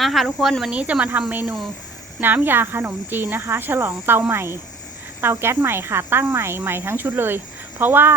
มาค่ะทุกคนวันนี้จะมาทำเมนูน้ำยาขนมจีนนะคะ ฉลองเตาใหม่ เตาแก๊สใหม่ค่ะ ตั้งใหม่ใหม่ทั้งชุดเลย เพราะว่า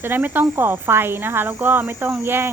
จะได้ไม่ต้องก่อไฟนะคะ แล้วก็ไม่ต้องแย่ง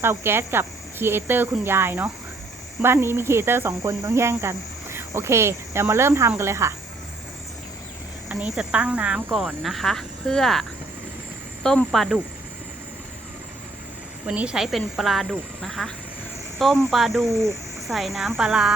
เตาแก๊สกับครีเอเตอร์คุณยายเนาะบ้านนี้มีครีเอเตอร์สองคนต้องแย่งกัน โอเค เดี๋ยวมาเริ่มทำกันเลยค่ะ อันนี้จะตั้งน้ำก่อนนะคะ เพื่อต้มปลาดุก วันนี้ใช้เป็นปลาดุกนะคะ ต้มปลาดุกใส่น้ำปลาร้า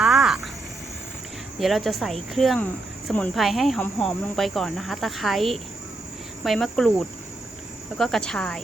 เดี๋ยวเราจะใส่เครื่องสมุนไพรให้หอมๆลงไปก่อนนะคะ ตะไคร้ใบมะกรูด แล้วก็กระชาย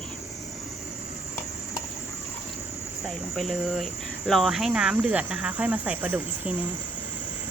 ใส่ลงไปเลย รอให้น้ำเดือดนะคะ ค่อยมาใส่ปลาดุกอีกทีนึง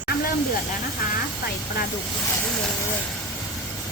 น้ำเริ่มเดือดแล้วนะคะ ใส่ปลาดุกลงไปได้เลย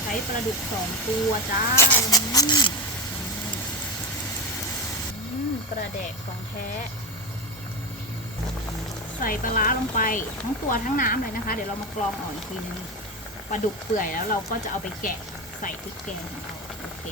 ใช้ปลาดุกสองตัวจ้าอืมอืมปลาแดกของแท้ ใส่ปลาร้าลงไปทั้งตัวทั้งน้ำเลยนะคะ เดี๋ยวเรามากรองออกอีกทีนึงปลาดุกเปื่อยแล้วเราก็จะเอาไปแกะใส่พริกแกงของเราโอเค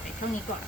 ใส่เท่านี้ก่อน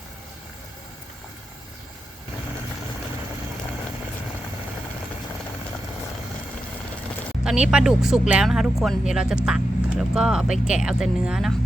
ตอนนี้ปลาดุกสุกแล้วนะคะ ทุกคนเดี๋ยวเราจะตักแล้วก็เอาไปแกะเอาแต่เนื้อเนาะ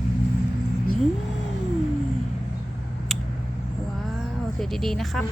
นี่ว้าวถือดีๆนะครับ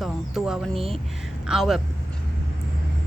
สองตัววันนี้ เอาแบบ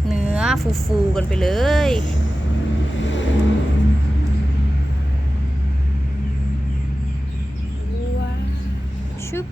เนื้อฟูๆกันไปเลยว้าวชุบ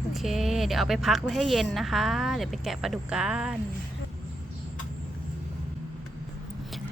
โอเค เดี๋ยวเอาไปพักไว้ให้เย็นนะคะ เดี๋ยวไปแกะปลาดุกกัน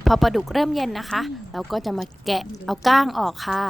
พอปลาดุกเริ่มเย็นนะคะ เราก็จะมาแกะเอาก้างออกค่ะ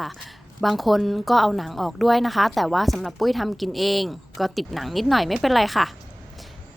บางคนก็เอาหนังออกด้วยนะคะ แต่ว่าสำหรับปุ้ยทำกินเอง ก็ติดหนังนิดหน่อยไม่เป็นไรค่ะ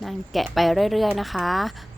นั่งแกะไปเรื่อยๆนะคะ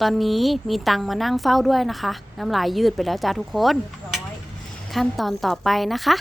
ตอนนี้มีตังมานั่งเฝ้าด้วยนะคะ น้ำลายยืดไปแล้วจ้าทุกคน ขั้นตอนต่อไปนะคะ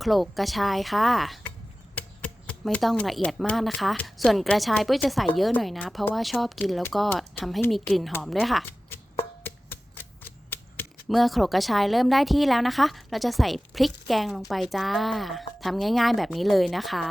โขลกกระชายค่ะ ไม่ต้องละเอียดมากนะคะ ส่วนกระชายปุ้ยจะใส่เยอะหน่อยนะ เพราะว่าชอบกินแล้วก็ทำให้มีกลิ่นหอมด้วยค่ะ เมื่อโขลกกระชายเริ่มได้ที่แล้วนะคะ เราจะใส่พริกแกงลงไปจ้าทำง่าย ๆแบบนี้เลยนะคะ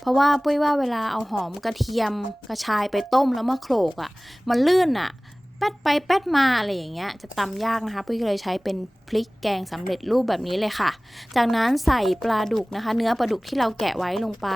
เพราะว่าปุ้ยว่าเวลาเอาหอมกระเทียมกระชายไปต้มแล้วมาโขลกอะ่ะ มันลื่นอะ่ะแป๊ดไปแป๊ดมาอะไรอย่างเงี้ยจะตำยากนะคะปุ้ยก็เลยใช้เป็นพริกแกงสำเร็จรูปแบบนี้เลยค่ะ จากนั้นใส่ปลาดุกนะคะ เนื้อปลาดุกที่เราแกะไว้ลงไป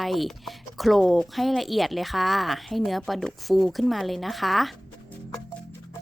โขลกให้ละเอียดเลยค่ะ ให้เนื้อปลาดุกฟูขึ้นมาเลยนะคะ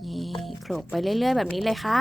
นี่โขลกไปเรื่อยๆ แบบนี้เลยค่ะ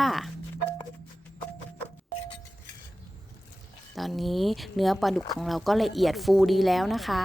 อนนี้เนื้อปลาดุกของเราก็ละเอียดฟูดีแล้วนะคะ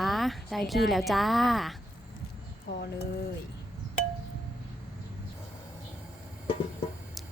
ได้ที่แล้วจ้า พอเลย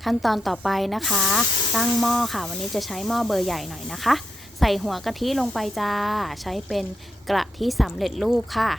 ขั้นตอนต่อไปนะคะ ตั้งหม้อค่ะ วันนี้จะใช้หม้อเบอร์ใหญ่หน่อยนะคะ ใส่หัวกะทิลงไปจ้า ใช้เป็นกระทิสำเร็จรูปค่ะ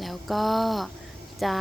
แล้วก็ จะ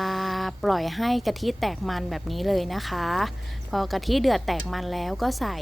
ปล่อยให้กะทิแตกมันแบบนี้เลยนะคะ พอกะทิเดือดแตกมันแล้วก็ใส่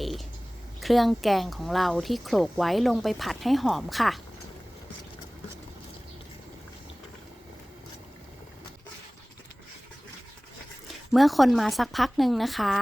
เครื่องแกงของเราที่โขลกไว้ลงไปผัดให้หอมค่ะ เมื่อคนมาสักพักหนึ่งนะคะ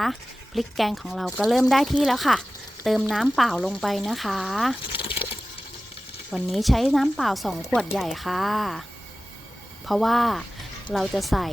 พริกแกงของเราก็เริ่มได้ที่แล้วค่ะ เติมน้ำเปล่าลงไปนะคะ วันนี้ใช้น้ำเปล่า 2 ขวดใหญ่ค่ะ เพราะว่า เราจะใส่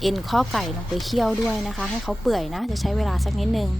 เอ็นข้อไก่ลงไปเคี่ยวด้วยนะคะ ให้เขาเปื่อยนะ จะใช้เวลาสักนิดนึง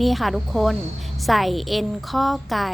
นี่ค่ะทุกคนใส่เอ็นข้อไก่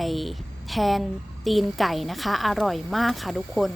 แทนตีนไก่นะคะ อร่อยมากค่ะทุกคน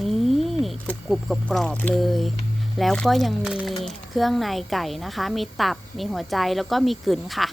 นี่กรุบกรุบกรอบกรอบเลย แล้วก็ยังมีเครื่องในไก่นะคะ มีตับมีหัวใจแล้วก็มีกลืนค่ะ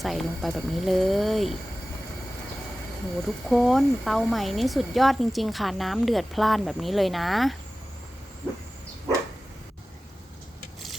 ใส่ลงไปแบบนี้เลย หทุกคนเตาใหม่นี่สุดยอดจริง ๆ ค่ะ น้ำเดือดพล่านแบบนี้เลยนะ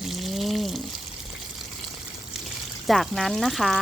นี่ จากนั้นนะคะ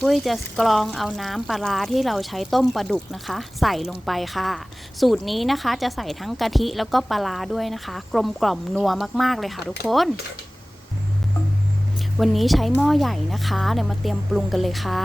ปุ้ยจะกรองเอาน้ำปลาที่เราใช้ต้มปลาดุกนะคะ ใส่ลงไปค่ะ สูตรนี้นะคะจะใส่ทั้งกะทิแล้วก็ปลาร้าด้วยนะคะ กลมกล่อมนัวมากๆเลยค่ะทุกคน วันนี้ใช้หม้อใหญ่นะคะเดี๋ยวมาเตรียมปรุงกันเลยค่ะ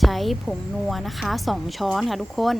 ใช้ผงนัวนะคะ 2 ช้อนค่ะทุกคน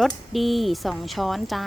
รสดี 2 ช้อนจ้า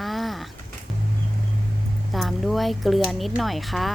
ตามด้วยเกลือนิดหน่อยค่ะ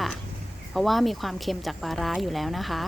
เพราะว่ามีความเค็มจากปลาร้าอยู่แล้วนะคะ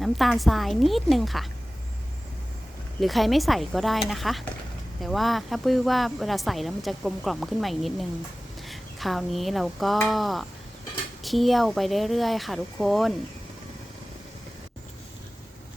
น้ำตาลทรายนิดนึงค่ะ หรือใครไม่ใส่ก็ได้นะคะ แต่ว่าถ้าปุ้ยว่าเวลาใส่แล้วมันจะกลมกล่อมขึ้นมาอีกนิดนึง คราวนี้เราก็เคี่ยวไปเรื่อยๆค่ะทุกคน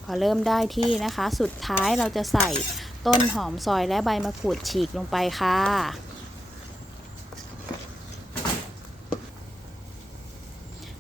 พอเริ่มได้ที่นะคะ สุดท้ายเราจะใส่ต้นหอมซอยและใบมะกรูดฉีกลงไปค่ะ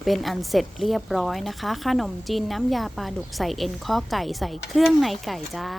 เป็นอันเสร็จเรียบร้อยนะคะ ขนมจีนน้ำยาปลาดุกใส่เอ็นข้อไก่ใส่เครื่องในไก่จ้า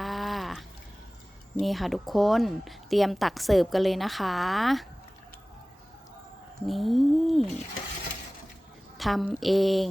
นี่ค่ะทุกคนเตรียมตักเสิร์ฟกันเลยนะคะ นี่ ทำเอง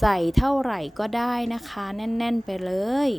ใส่เท่าไหร่ก็ได้นะคะ แน่น ๆ ไปเลย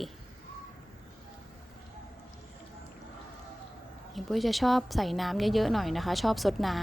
นี่ปุ้ยจะชอบใส่น้ำเยอะ ๆ หน่อยนะคะ ชอบซดน้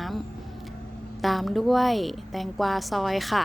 ำตามด้วยแตงกวาซอยค่ะ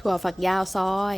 ถั่วฝักยาวซอย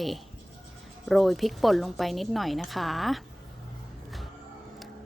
โรยพริกป่นลงไปนิดหน่อยนะคะ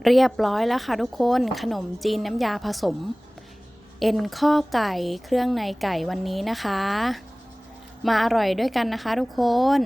เรียบร้อยแล้วค่ะทุกคนขนมจีนน้ำยาผสม เอ็นข้อไก่เครื่องในไก่วันนี้นะคะ มาอร่อยด้วยกันนะคะทุกคน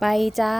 ไปจ้า